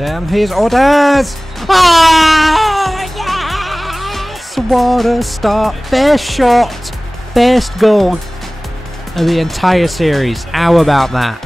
them his orders. Oh, yes! What a start. Best shot, best goal of the entire series. How about that?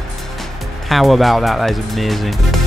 How about that? That is amazing.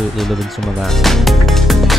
Absolutely loving some of that.